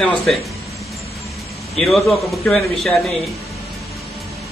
నమస్తే. ఈరోజు ఒక ముఖ్యమైన విషయాన్ని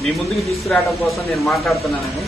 మీ ముందుకు తీసుకురావడం కోసం నేను మాట్లాడుతున్నానండి.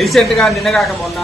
రీసెంట్గా నిన్నగాక మొన్న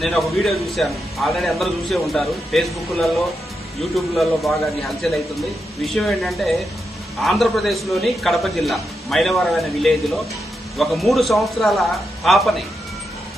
నేను ఒక వీడియో చూశాను. ఆల్రెడీ అందరూ చూసే ఉంటారు. ఫేస్బుక్లలో యూట్యూబ్లలో బాగా హల్చల్ అవుతుంది. విషయం ఏంటంటే ఆంధ్రప్రదేశ్లోని కడప జిల్లా మైలవరం అనే విలేజ్లో ఒక మూడు సంవత్సరాల పాపని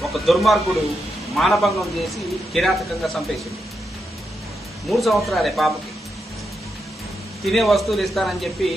ఒక దుర్మార్గుడు మానభంగం చేసి కిరాతకంగా చంపేసింది మూడు సంవత్సరాలే పాపకి. తినే వస్తువులు ఇస్తానని చెప్పి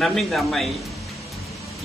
నమ్మింది అమ్మాయి.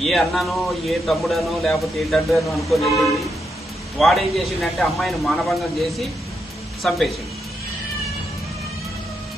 ఏ అన్ననో ఏ తమ్ముడనో లేకపోతే ఏ తండ్రినో అనుకొని వెళ్ళింది. వాడేం చేసిండంటే అమ్మాయిని మానభంగం చేసి చంపేసింది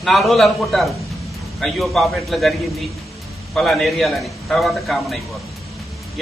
నాలుగు రోజులు అనుకుంటారు. అయ్యో పాప ఇట్లా జరిగింది? ఫలానా ఏరియాలని. తర్వాత కామన్ అయిపోతుంది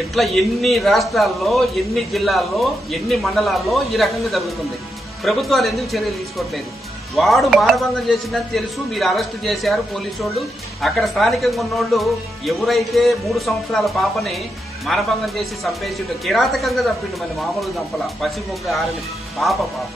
ఇట్లా ఎన్ని రాష్ట్రాల్లో ఎన్ని జిల్లాల్లో ఎన్ని మండలాల్లో ఈ రకంగా జరుగుతుంది? ప్రభుత్వాలు ఎందుకు చర్యలు తీసుకోవట్లేదు? వాడు మానభంగం చేసిందని తెలుసు మీరు అరెస్ట్ చేశారు పోలీసు వాళ్ళు అక్కడ స్థానికంగా ఉన్నోళ్ళు ఎవరైతే మూడు సంవత్సరాల పాపని మానభంగం చేసి చంపేసిండు కిరాతకంగా చంపిండు మరి మామూలుగా చంపల పసిముగ్గ ఆరని పాప పాప.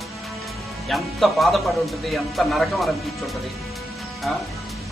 ఎంత బాధపడి ఉంటుంది ఎంత నరకం అనిపించుంటుంది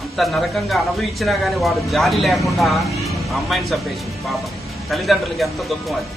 అంత నరకంగా అనుభవించినా కానీ వాడు జాలి లేకుండా అమ్మాయిని చంపేసిండు పాపని. తల్లిదండ్రులకి ఎంత దుఃఖం అది.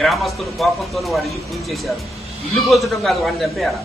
గ్రామస్తులు కోపంతో వాడి ఇల్లు కూల్చేశారు ఇల్లు కూల్చడం కాదు వాడిని చంపేయాలి?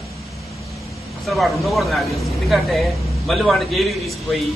అసలు వాడు ఉండకూడదు నాకు తెలుసు. ఎందుకంటే మళ్ళీ వాడిని జైలుకి తీసుకుపోయి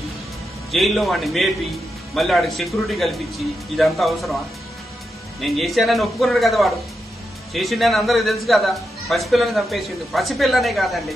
జైల్లో వాడిని మేపి మళ్ళీ వాడికి సెక్యూరిటీ కల్పించి ఇదంతా అవసరమా? నేను చేశానని ఒప్పుకున్నాడు కదా వాడు. చేసిండని అందరికి తెలుసు కదా. పసిపిల్లని చంపేసిండు. పసిపిల్లనే కాదండి.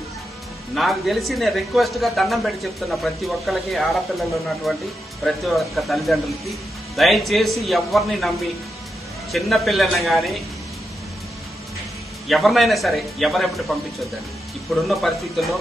నాకు తెలిసి నేను రిక్వెస్ట్గా దండం పెట్టి చెప్తున్న ప్రతి ఒక్కరికి ఆడపిల్లలు ఉన్నటువంటి ప్రతి ఒక్క తల్లిదండ్రులకి దయచేసి ఎవరిని నమ్మి చిన్న పిల్లల్ని కానీ ఎవరినైనా సరే ఎవరెప్పుడు పంపించొద్దండి. ఇప్పుడున్న పరిస్థితుల్లో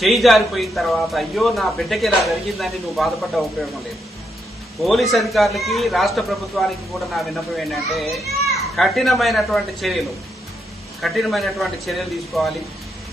చేయి జారిపోయిన తర్వాత అయ్యో నా బిడ్డకి ఇలా జరిగిందని నువ్వు బాధపడ్డ ఉపయోగం లేదు. పోలీస్ అధికారులకి రాష్ట్ర ప్రభుత్వానికి కూడా నా విన్నపం ఏంటంటే కఠినమైనటువంటి చర్యలు కఠినమైనటువంటి చర్యలు తీసుకోవాలి.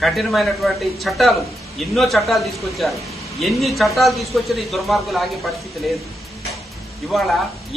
కఠినమైనటువంటి చట్టాలు ఎన్నో చట్టాలు తీసుకొచ్చారు. ఎన్ని చట్టాలు తీసుకొచ్చినా ఈ దుర్మార్గులు ఆగే పరిస్థితి లేదు. ఇవాళ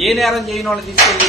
ఏ నేరం చేయని వాళ్ళు తీసుకెళ్ళి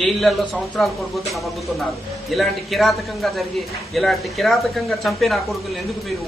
జైళ్ళలో సంవత్సరాలు కొడుకుతూ నమ్మగుతున్నారు ఇలాంటి కిరాతకంగా జరిగి ఇలాంటి కిరాతకంగా చంపే నా కొడుకులు ఎందుకు మీరు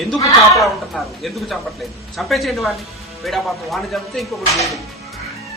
ఎందుకు చాపలా ఉంటున్నారు? ఎందుకు చంపట్లేదు? చంపేసేయండి వాడిని. పీడాపాపం వాడిని చంపితే ఇంకొకటి లేదు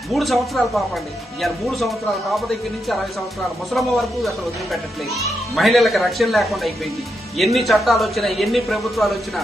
మూడు సంవత్సరాలు పాపండి. ఇవాళ మూడు సంవత్సరాల పాప దగ్గర నుంచి అరవై సంవత్సరాల ముసలమ్మ వరకు అసలు వదిలిపెట్టట్లేదు. మహిళలకు రక్షణ లేకుండా అయిపోయింది. ఎన్ని చట్టాలు వచ్చినా ఎన్ని ప్రభుత్వాలు వచ్చినా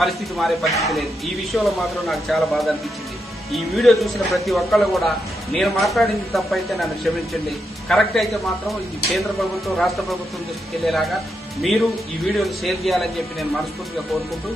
పరిస్థితి మారే పరిస్థితి లేదు. ఈ విషయంలో మాత్రం నాకు చాలా బాధ అనిపించింది. ఈ వీడియో చూసిన ప్రతి ఒక్కళ్ళు కూడా నేను మాట్లాడింది తప్పైతే నన్ను క్షమించండి. కరెక్ట్ అయితే మాత్రం ఇది కేంద్ర ప్రభుత్వం రాష్ట్ర ప్రభుత్వం దృష్టికి వెళ్ళేలాగా మీరు ఈ వీడియోని షేర్ చేయాలని చెప్పి నేను మనస్ఫూర్తిగా కోరుకుంటూ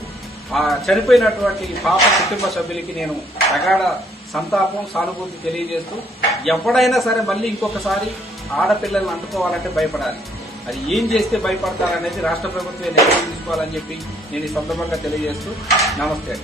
ఆ చనిపోయినటువంటి పాప కుటుంబ సభ్యులకి నేను ప్రగాఢ సంతాపం సానుభూతి తెలియజేస్తూ ఎవడైనా సరే మళ్ళీ ఇంకొకసారి ఆడపిల్లల్ని అంటుకోవాలంటే భయపడాలి. అది ఏం చేస్తే భయపడతారనేది రాష్ట్ర ప్రభుత్వం నిర్ణయం తీసుకోవాలని చెప్పి నేను ఈ సందర్భంగా తెలియజేస్తూ నమస్తే